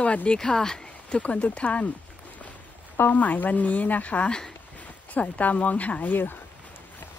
สวัสดีค่ะ ทุกคนทุกท่าน เป้าหมายวันนี้นะคะ สายตามองหาอยู่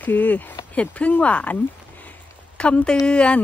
คือเห็ดพึ่งหวานคำเตือน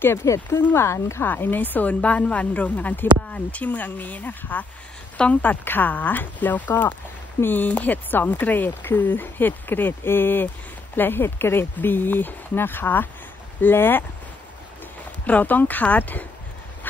เก็บเห็ดพึ่งหวานขายในโซนบ้านวันโรงงานที่บ้านที่เมืองนี้นะคะ ต้องตัดขาแล้วก็มีเห็ดสองเกรดคือเห็ดเกรด A และเห็ดเกรด B นะคะ และเราต้องคัด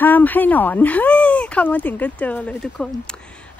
ห้ามให้หนอน เฮ้ย เข้ามาถึงก็เจอเลยทุกคน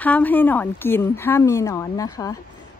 ห้ามให้หนอนกิน ห้ามมีหนอนนะคะ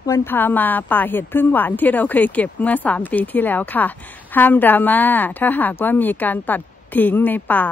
วันพามาป่าเห็ดพึ่งหวานที่เราเคยเก็บเมื่อสามปีที่แล้วค่ะ ห้ามดราม่าถ้าหากว่ามีการตัดทิ้งในป่า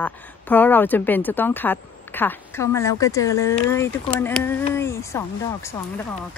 เพราะเราจำเป็นจะต้องคัดค่ะ เข้ามาแล้วก็เจอเลย ทุกคนเอ้ยสองดอกสองดอก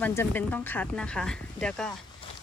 มันจำเป็นต้องคัดนะคะ เดี๋ยวก็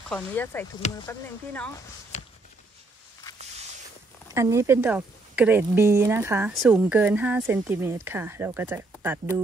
ขออนุญาตใส่ถุงมือแป๊บหนึ่งพี่น้อง อันนี้เป็นดอก เกรด B นะคะ สูงเกิน 5 เซนติเมตรค่ะ เราก็จะตัดดู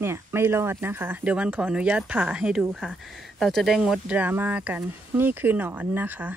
เนี่ย ไม่รอดนะคะ เดี๋ยววันขออนุญาตผ่าให้ดูค่ะ เราจะได้งดดราม่ากัน นี่คือหนอนนะคะ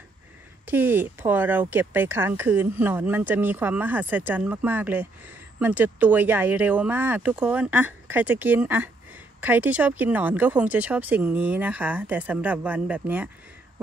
ที่พอเราเก็บไปค้างคืน หนอนมันจะมีความมหัศจรรย์มากๆเลย มันจะตัวใหญ่เร็วมากทุกคน อะ ใครจะกิน อะ ใครที่ชอบกินหนอนก็คงจะชอบสิ่งนี้นะคะ แต่สำหรับวันแบบเนี้ย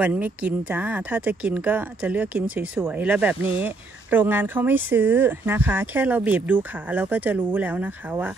วันไม่กินจ้า ถ้าจะกินก็จะเลือกกินสวยๆ แล้วแบบนี้โรงงานเขาไม่ซื้อนะคะ แค่เราบีบดูขาเราก็จะรู้แล้วนะคะว่า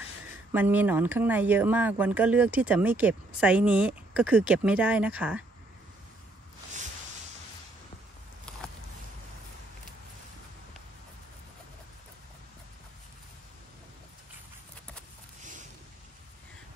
มันมีหนอนข้างในเยอะมากวันก็เลือกที่จะไม่เก็บไซส์นี้ก็คือเก็บไม่ได้นะคะ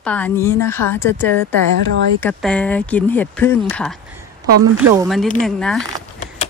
ป่านี้นะคะจะเจอแต่รอยกระแตกินเห็ดพึ่งค่ะ พอมันโผล่มานิดนึงนะ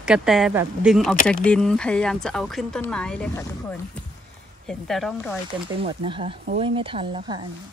กระแตแบบดึงออกจากดินพยายามจะเอาขึ้นต้นไม้เลยค่ะทุกคน เห็นแต่ร่องรอยเต็มไปหมดนะคะโอ้ยไม่ทันแล้วค่ะอันนี้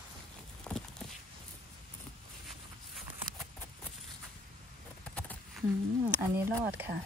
อันนี้รอดค่ะ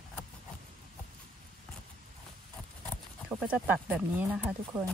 เขาก็จะตัดแบบนี้นะคะทุกคน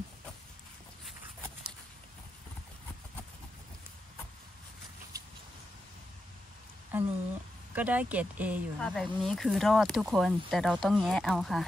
อันนี้ ก็ได้เกรด A อยู่ถ้าแบบนี้คือรอดทุกคนแต่เราต้องแงะเอาค่ะ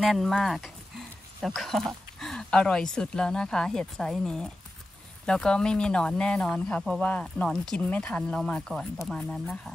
แน่นมาก แล้วก็อร่อยสุดแล้วนะคะ เห็ดไซส์นี้ แล้วก็ไม่มีหนอนแน่นอนค่ะ เพราะว่าหนอนกินไม่ทันเรามาก่อนประมาณนั้นนะคะ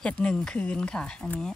เห็ดหนึ่งคืนค่ะ อันนี้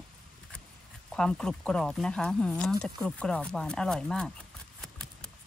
ความกรุบกรอบนะคะหืมจะกรุบกรอบหวานอร่อยมาก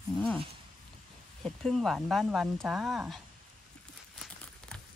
อืมเห็ดพึ่งหวานบ้านวันจ้า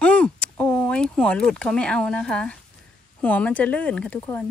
อืมโอ้ยหัวหลุดเขาไม่เอานะคะ หัวมันจะลื่นค่ะทุกคน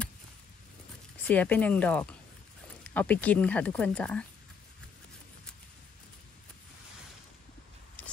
เสียไปหนึ่งดอก เอาไปกินค่ะทุกคนจ้า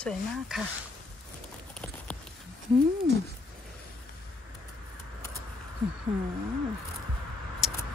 สวยมากค่ะอืมหือ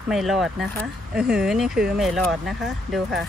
ไม่หลอดนะคะ เออหือนี่คือไม่หลอดนะคะ ดูค่ะ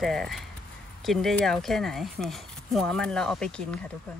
แต่กินได้ยาวแค่ไหน นี่ หัวมันเราเอาไปกินค่ะทุกคน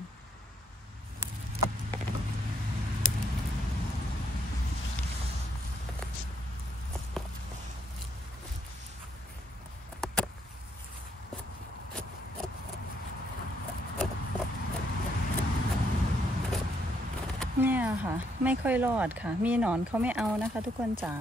เนี่ยค่ะ ไม่ค่อยรอดค่ะ มีหนอนเขาไม่เอานะคะ ทุกคนจ๋า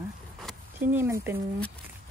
ที่นี่มันเป็น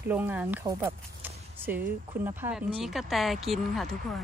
โรงงานเขาแบบซื้อคุณภาพแบบนี้กระแตกินค่ะทุกคน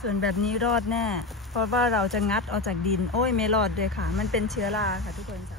ส่วนแบบนี้รอดแน่ เพราะว่าเราจะงัดออกจากดิน โอ้ยไม่รอดเลยค่ะ มันเป็นเชื้อราค่ะทุกคนจ้ะ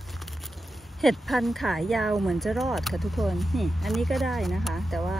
เห็ดพันธุ์ขายยาวเหมือนจะรอดค่ะทุกคนนี่อันนี้ก็ได้นะคะ แต่ว่า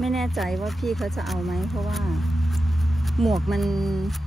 ไม่แน่ใจว่าพี่เขาจะเอาไหมเพราะว่า หมวกมัน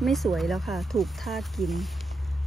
ไม่สวยแล้วค่ะ ถูกทากกิน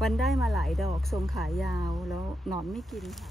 วันได้มาหลายดอกทรงขายาวแล้วหนอนไม่กินค่ะ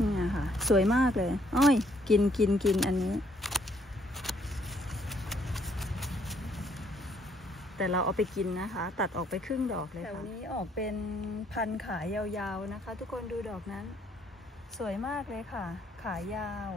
นี่ค่ะ สวยมากเลย อ้อย กินกินกินอันนี้ แต่เราเอาไปกินนะคะ ตัดออกไปครึ่งดอกเลยค่ะแถวนี้ออกเป็นพันขายยาวๆนะคะ ทุกคนดูดอกนั้น สวยมากเลยค่ะ ขายยาว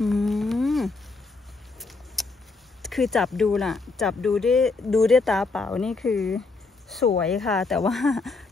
อืมคือจับดูล่ะ จับดูด้วยดูด้วยตาเปล่านี่คือสวยค่ะ แต่ว่า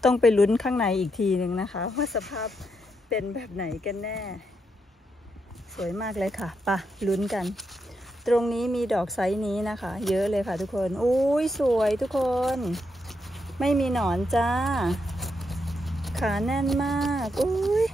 ต้องไปลุ้นข้างในอีกทีหนึ่งนะคะว่าสภาพเป็นแบบไหนกันแน่ สวยมากเลยค่ะปะลุ้นกัน ตรงนี้มีดอกไซส์นี้นะคะ เยอะเลยค่ะทุกคนอุ้ยสวยทุกคน ไม่มีหนอนจ้า ขาแน่นมากอุ้ย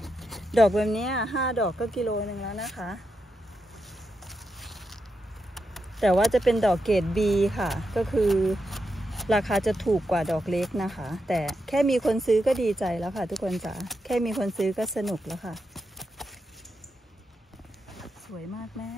ดอกแบบนี้ห้าดอกก็กิโลหนึ่งแล้วนะคะ แต่ว่าจะเป็นดอกเกรด B ค่ะ ก็คือราคาจะถูกกว่าดอกเล็กนะคะ แต่แค่มีคนซื้อก็ดีใจแล้วค่ะ ทุกคนจ๋าแค่มีคนซื้อก็สนุกแล้วค่ะ สวยมากแม่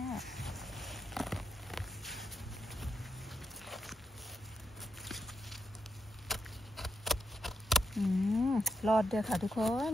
อืมรอดด้วยค่ะทุกคน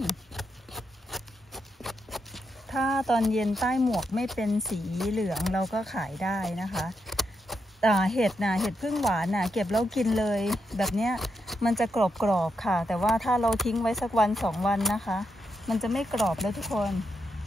ถ้าตอนเย็นใต้หมวกไม่เป็นสีเหลืองเราก็ขายได้นะคะเห็ดนะเห็ดพึ่งหวานนะเก็บแล้วกินเลย แบบเนี้ยมันจะกรอบกรอบๆค่ะ แต่ว่าถ้าเราทิ้งไว้สักวันสองวันนะคะ มันจะไม่กรอบแล้วทุกคน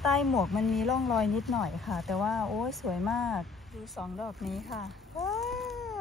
ใต้หมวกมันมีร่องรอยนิดหน่อยค่ะ แต่ว่าโอ้ยสวยมาก ดูสองดอกนี้ค่ะว้า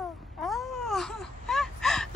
วอ้าว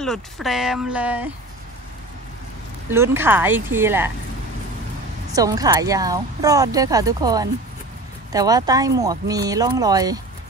หลุดเฟรมเลยลุ้นขาอีกทีแหละ ทรงขายาว รอดด้วยค่ะทุกคน แต่ว่าใต้หมวกมีร่องรอย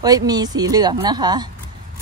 เอ้ยมีสีเหลืองนะคะ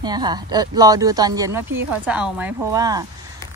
เนี่ยค่ะรอดูตอนเย็นว่าพี่เขาจะเอาไหมเพราะว่า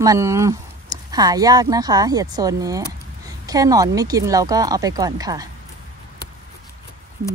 มันหายากนะคะ เห็ดโซนนี้ แค่หนอนไม่กินเราก็เอาไปก่อนค่ะอื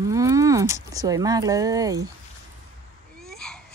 มสวยมากเลย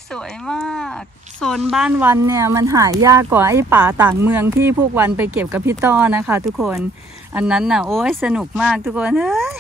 สวยมาก โซนบ้านวันเนี่ยมันหายากกว่าไอ้ป่าต่างเมืองที่พวกวันไปเก็บกับพี่ต้อนะคะ ทุกคน อันนั้นน่ะโอ้ยสนุกมากทุกคนเฮ้ย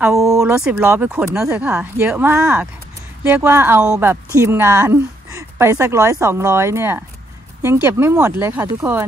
เอารถสิบล้อไปขนเนาะเถอะค่ะ เยอะมาก เรียกว่าเอาแบบทีมงานไปสักร้อยสองร้อยเนี่ย ยังเก็บไม่หมดเลยค่ะทุกคน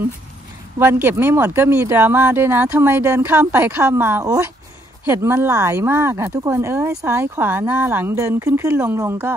วันเก็บไม่หมดก็มีดราม่าด้วยนะทำไมเดินข้ามไปข้ามมาโอ้ยเห็ดมันหลายมากอะทุกคนเอ้ยซ้ายขวาหน้าหลังเดินขึ้นขึ้นลงลงก็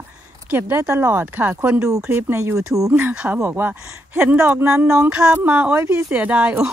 เก็บได้ตลอดค่ะ คนดูคลิปใน YouTube นะคะ บอกว่า เห็นดอกนั้นน้องข้ามมาโอ้ยพี่เสียดายโอ้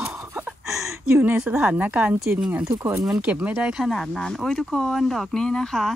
อยู่ในสถานการณ์จริงอะทุกคนมันเก็บไม่ได้ขนาดนั้น โอ้ยทุกคนดอกนี้นะคะ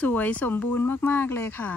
สวยสมบูรณ์มากๆเลยค่ะ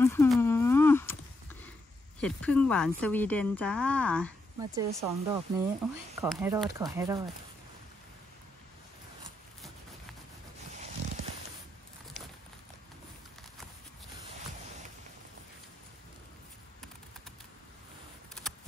อือหือเห็ดพึ่งหวานสวีเดนจ้า มาเจอสองดอกนี้ โอ้ยขอให้รอดขอให้รอด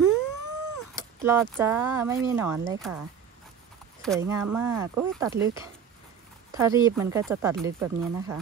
อืม รอดจ้าไม่มีหนอนเลยค่ะ สวยงามมากโอ้ยตัดลึก ถ้ารีบมันก็จะตัดลึกแบบนี้นะคะ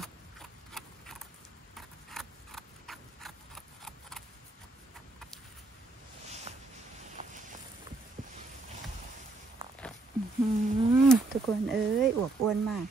ทุกคนเอ้ยอวบอ้วนมาก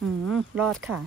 อืมรอดค่ะ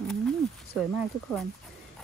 อืม สวยมากทุกคน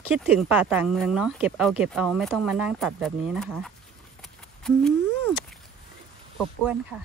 คิดถึงป่าต่างเมืองเนาะเก็บเอาเก็บเอาไม่ต้องมานั่งตัดแบบนี้นะคะอืมอบอ้วนค่ะ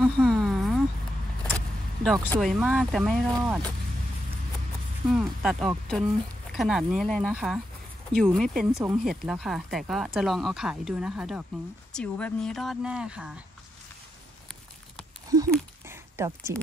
อือหือ ดอกสวยมากแต่ไม่รอด อืมตัดออกจนขนาดนี้เลยนะคะ อยู่ไม่เป็นทรงเห็ดแล้วค่ะ แต่ก็จะลองเอาขายดูนะคะ ดอกนี้ จิ๋วแบบนี้รอดแน่ค่ะ ดอกจิ๋ว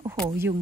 โอ้โหยุง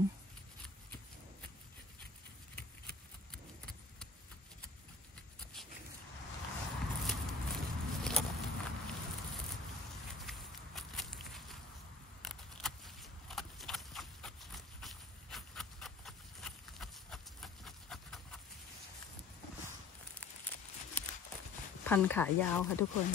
พันธุ์ขายาวค่ะทุกคน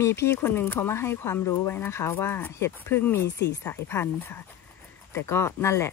มีพี่คนหนึ่งเขามาให้ความรู้ไว้นะคะว่าเห็ดพึ่งมีสี่สายพันธุ์ค่ะ แต่ก็นั่นแหละ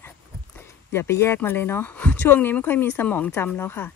อย่าไปแยกมาเลยเนาะ ช่วงนี้ไม่ค่อยมีสมองจำแล้วค่ะ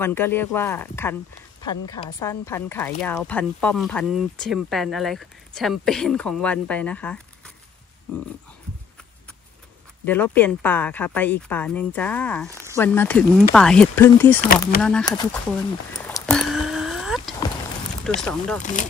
วันก็เรียกว่าคันพันขาสั้น พันขายาว พันป้อม พันแชมเปญอะไรแชมเปญของวันไปนะคะ เดี๋ยวเราเปลี่ยนป่าค่ะ ไปอีกป่าหนึ่งจ้า วันมาถึงป่าเห็ดพึ่งที่สองแล้วนะคะ ทุกคน ดูสองดอกนี้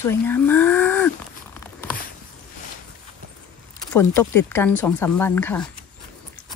สวยงามมาก ฝนตกติดกันสองสามวันค่ะ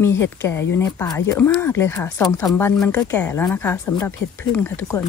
มีเห็ดแก่อยู่ในป่าเยอะมากเลยค่ะสองสามวันมันก็แก่แล้วนะคะสำหรับเห็ดพึ่งค่ะทุกคน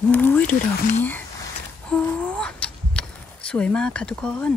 โอ้ยดูดอกนี้โอ้สวยมากค่ะทุกคน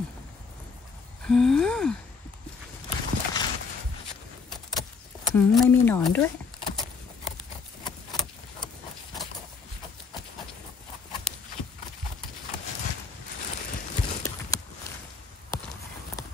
หืมหืมไม่มีหนอนด้วย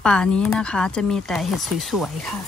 ป่านี้นะคะจะมีแต่เห็ดสวยๆค่ะ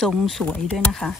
ทรงสวยด้วยนะคะ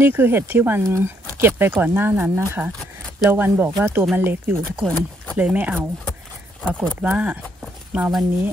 นี่คือเห็ดที่วันเก็บไปก่อนหน้านั้นนะคะ แล้ววันบอกว่าตัวมันเล็กอยู่ทุกคน เลยไม่เอา ปรากฏว่ามาวันนี้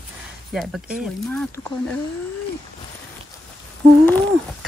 ใหญ่บักเอสวยมากทุกคนเอ้ยโอ้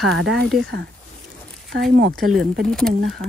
ขาได้ด้วยค่ะใต้หมวกจะเหลืองไปนิดนึงนะคะ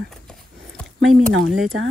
ไม่มีหนอนเลยจ้า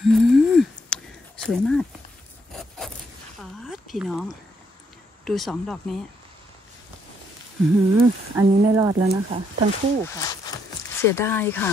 อืมสวยมากป๊าดพี่น้อง ดูสองดอกนี้อืมอันนี้ไม่รอดแล้วนะคะ ทั้งคู่ค่ะเสียดายค่ะ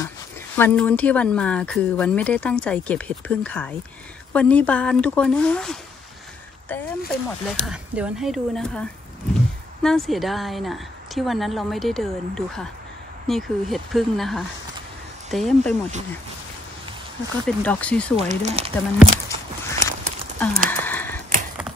วันนู้นที่วันมาคือวันไม่ได้ตั้งใจเก็บเห็ดพึ่งขาย วันนี้บานทุกคนเอ้ยเต็มไปหมดเลยค่ะ เดี๋ยววันให้ดูนะคะ น่าเสียดายน่ะ ที่วันนั้นเราไม่ได้เดินดูค่ะ นี่คือเห็ดพึ่งนะคะ เต็มไปหมดเลย แล้วก็เป็นดอกสวยๆด้วย แต่มันอ่า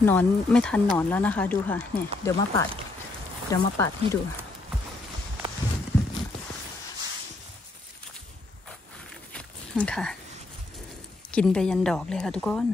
หนอนไม่ทันหนอนแล้วนะคะ ดูค่ะเนี่ยเดี๋ยวมาปัด เดี๋ยวมาปัดให้ดู ค่ะ กินไปยันดอกเลยค่ะทุกคน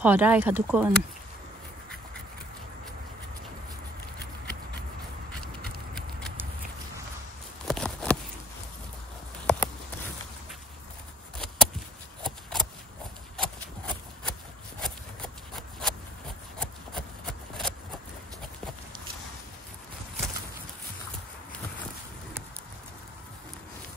พอได้ค่ะทุกคน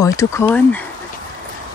อ้ยทุกคน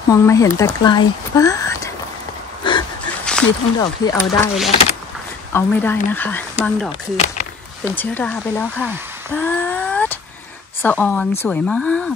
มองมาเห็นแต่ไกลป๊าดมีทั้งดอกที่เอาได้แล้ว เอาไม่ได้นะคะ บางดอกคือเป็นเชื้อราไปแล้วค่ะป๊าดสะออนสวยมาก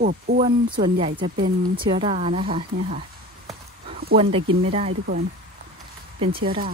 อวบอ้วนส่วนใหญ่จะเป็นเชื้อรานะคะ เนี่ยค่ะ อ้วนแต่กินไม่ได้ทุกคน เป็นเชื้อรา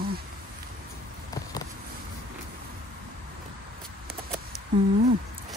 อืม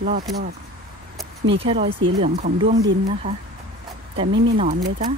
รอดรอดมีแค่รอยสีเหลืองของด้วงดินนะคะ แต่ไม่มีหนอนเลยจ้า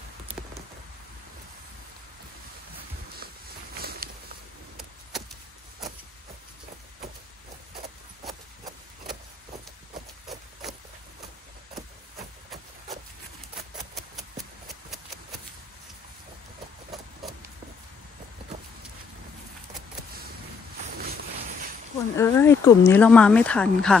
คนเอ้ย กลุ่มนี้เรามาไม่ทันค่ะ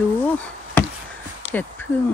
ดูเห็ดพึ่ง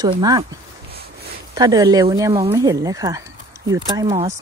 สวยมาก ถ้าเดินเร็วเนี่ยมองไม่เห็นเลยค่ะ อยู่ใต้มอส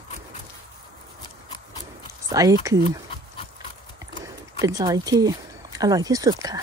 ไซส์คือ เป็นซอยที่อร่อยที่สุดค่ะ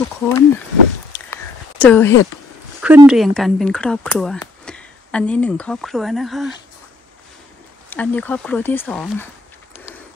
ทุกคน เจอเห็ดขึ้นเรียงกันเป็นครอบครัว อันนี้หนึ่งครอบครัวนะคะ อันนี้ครอบครัวที่สอง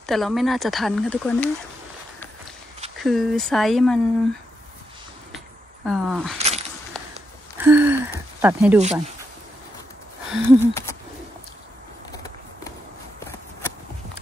แต่เราไม่น่าจะทันค่ะทุกคนนะคือไซส์มันอ่อตัดให้ดูก่อน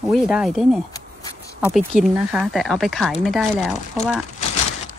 อุ้ยได้ได้เนี่ย เอาไปกินนะคะ แต่เอาไปขายไม่ได้แล้ว เพราะว่า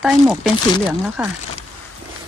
ใต้หมวกเป็นสีเหลืองแล้วค่ะ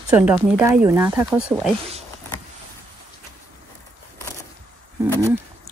ส่วนดอกนี้ได้อยู่นะ ถ้าเขาสวย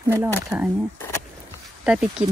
ไม่รอดค่ะอันนี้ได้ไปกิน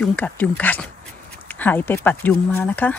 ยุงกัดยุงกัด หายไปปัดยุงมานะคะ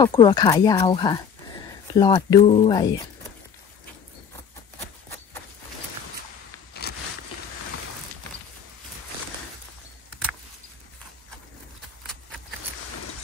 รอบครัวขายาวค่ะรอดด้วย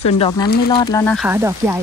ส่วนดอกนั้นไม่รอดแล้วนะคะ ดอกใหญ่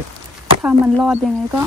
ถ้ามันรอดยังไงก็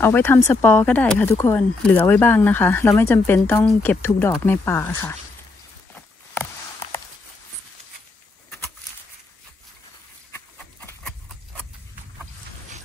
เอาไว้ทำสปอร์ก็ได้ค่ะทุกคน เหลือไว้บ้างนะคะ เราไม่จำเป็นต้องเก็บทุกดอกในป่าค่ะ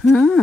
อืม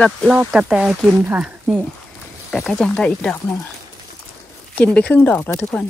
กระลอกกระแตกินค่ะ นี่ แต่ก็ยังได้อีกดอกหนึ่งกินไปครึ่งดอกแล้วทุกคน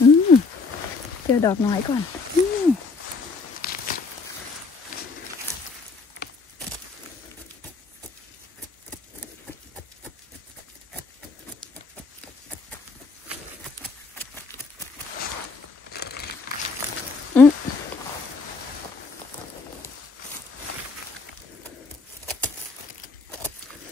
อืมเจอดอกน้อยก่อน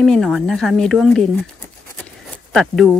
ไม่มีหนอนนะคะ มีด้วงดิน ตัดดู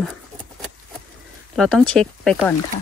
เราต้องเช็คไปก่อนค่ะ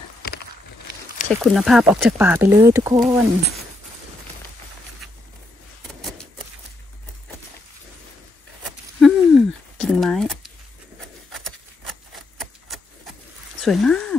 เช็คคุณภาพออกจากป่าไปเลยทุกคนอืมกิ่งไม้ สวยมาก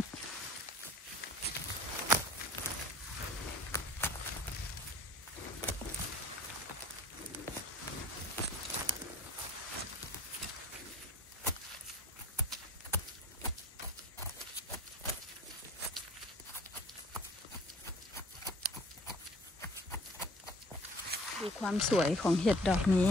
ดู ความสวยของเห็ดดอกนี้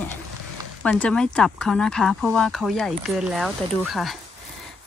วันจะไม่จับเขานะคะ เพราะว่าเขาใหญ่เกินแล้วแต่ดูค่ะ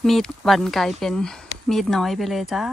มีดวันกลายเป็นมีดน้อยไปเลยจ้า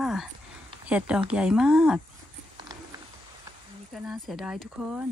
เห็ดดอกใหญ่มากนนี่ก็น่าเสียดายทุกคน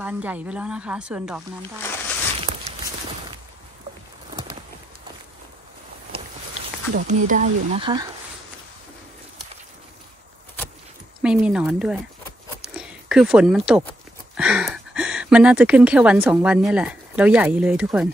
บานใหญ่ไปแล้วนะคะ ส่วนดอกนั้นได้ดอกนี้ได้อยู่นะคะ ไม่มีหนอนด้วย คือฝนมันตก มันน่าจะขึ้นแค่วันสองวันเนี่ยแหละ แล้วใหญ่เลยทุกคน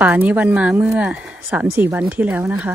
ป่านี้วันมาเมื่อสามสี่วันที่แล้วนะคะ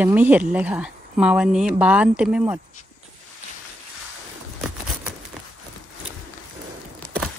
ยังไม่เห็นเลยค่ะ มาวันนี้บ้านเต็มไม่หมด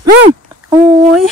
อืมโอ้ย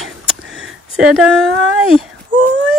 เสียดายโอ้ย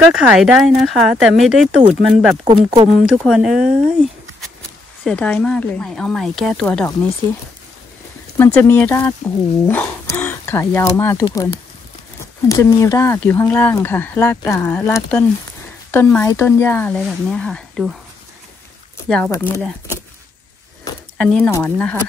ก็ขายได้นะคะ แต่ไม่ได้ตูดมันแบบกลมๆทุกคนเอ้ย เสียดายมากเลยใหม่เอาใหม่แก้ตัวดอกนี้สิ มันจะมีรากโอ้โหขายาวมากทุกคน มันจะมีรากอยู่ข้างล่างค่ะ รากอ่ารากต้นต้นไม้ต้นหญ้าอะไรแบบนี้ค่ะ ดู ยาวแบบนี้เลย อันนี้หนอนนะคะ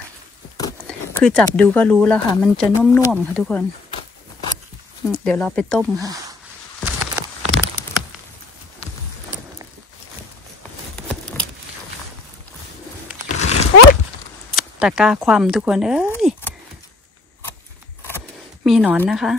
คือจับดูก็รู้แล้วค่ะ มันจะนุ่มๆค่ะทุกคน เดี๋ยวเราไปต้มค่ะะกร้าความทุกคน เอ้ย มีหนอนนะคะ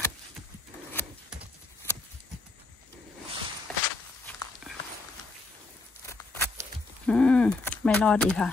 อืม ไม่รอดอีกค่ะ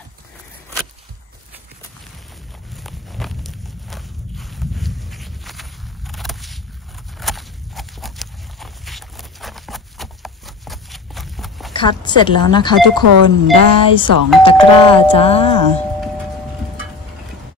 คัดเสร็จแล้วนะคะทุกคนได้สองตะกร้าจ้า